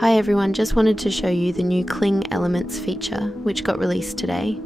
Hi everyone, just wanted to show you the new Kling Elements feature, which got released today.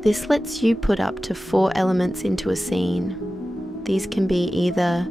This lets you put up to four elements into a scene. These can be either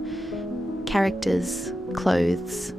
characters, clothes,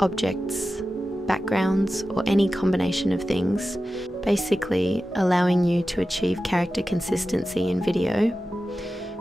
objects, backgrounds, or any combination of things, basically allowing you to achieve character consistency in video,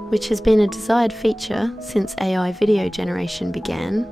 which has been a desired feature since AI video generation began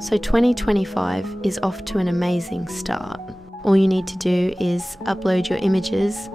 so 2025 is off to an amazing start. All you need to do is upload your images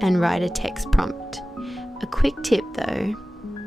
and write a text prompt. A quick tip though,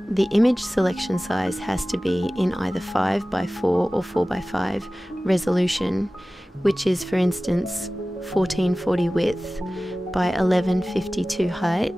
the image selection size has to be in either 5 by 4 or 4 by 5 resolution, which is for instance 1440 width by 1152 height.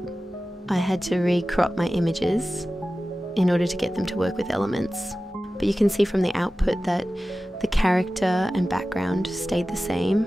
I had to recrop my images in order to get them to work with elements. But you can see from the output that the character and background stayed the same.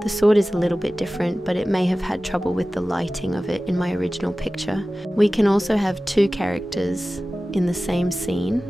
The sword is a little bit different, but it may have had trouble with the lighting of it in my original picture. We can also have two characters in the same scene.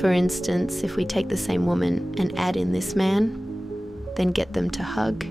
For instance, if we take the same woman and add in this man, then get them to hug,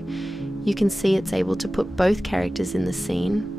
you can see it's able to put both characters in the scene.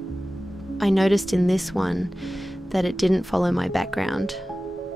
I noticed in this one that it didn't follow my background,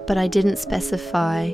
but I didn't specify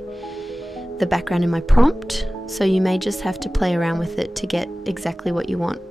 the background in my prompt, so you may just have to play around with it to get exactly what you want.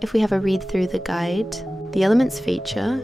If we have a read through the guide, the Elements feature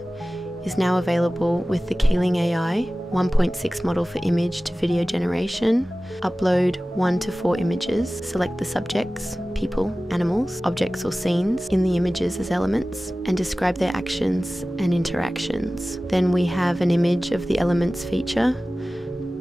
is now available with the Kling AI 1.6 model for image to video generation. Upload 1 to 4 images, select the subjects, people, animals, objects, or scenes in the images as elements, and describe their actions and interactions. Then we have an image of the Elements feature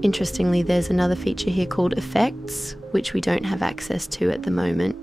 Interestingly, there's another feature here called Effects, which we don't have access to at the moment.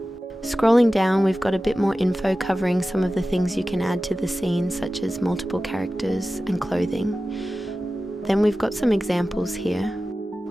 Scrolling down, we've got a bit more info covering some of the things you can add to the scene, such as multiple characters and clothing. Then we've got some examples here.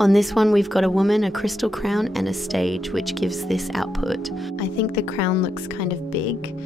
On this one, we've got a woman, a crystal crown, and a stage, which gives this output. I think the crown looks kind of big,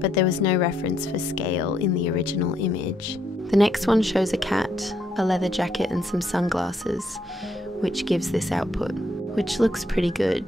but there was no reference for scale in the original image. The next one shows a cat, a leather jacket, and some sunglasses, which gives this output, which looks pretty good.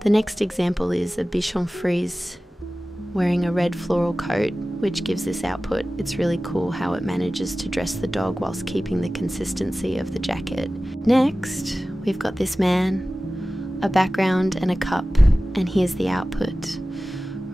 The next example is a bichon frise wearing a red floral coat, which gives this output. It's really cool how it manages to dress the dog whilst keeping the consistency of the jacket. Next, we've got this man, a background, and a cup, and here's the output.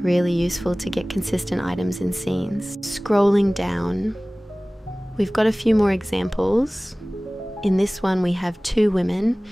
Really useful to get consistent items in scenes. Scrolling down, We've got a few more examples. In this one, we have two women,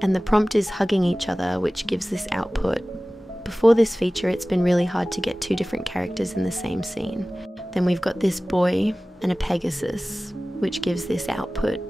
and the prompt is hugging each other, which gives this output. Before this feature, it's been really hard to get two different characters in the same scene. Then we've got this boy and a Pegasus, which gives this output.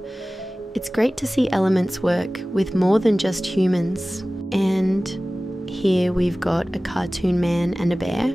It's great to see elements work with more than just humans. And here we've got a cartoon man and a bear,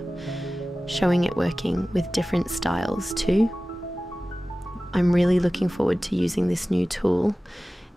showing it working with different styles too. I'm really looking forward to using this new tool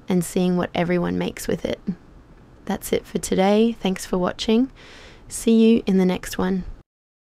and seeing what everyone makes with it. That's it for today. Thanks for watching. See you in the next one.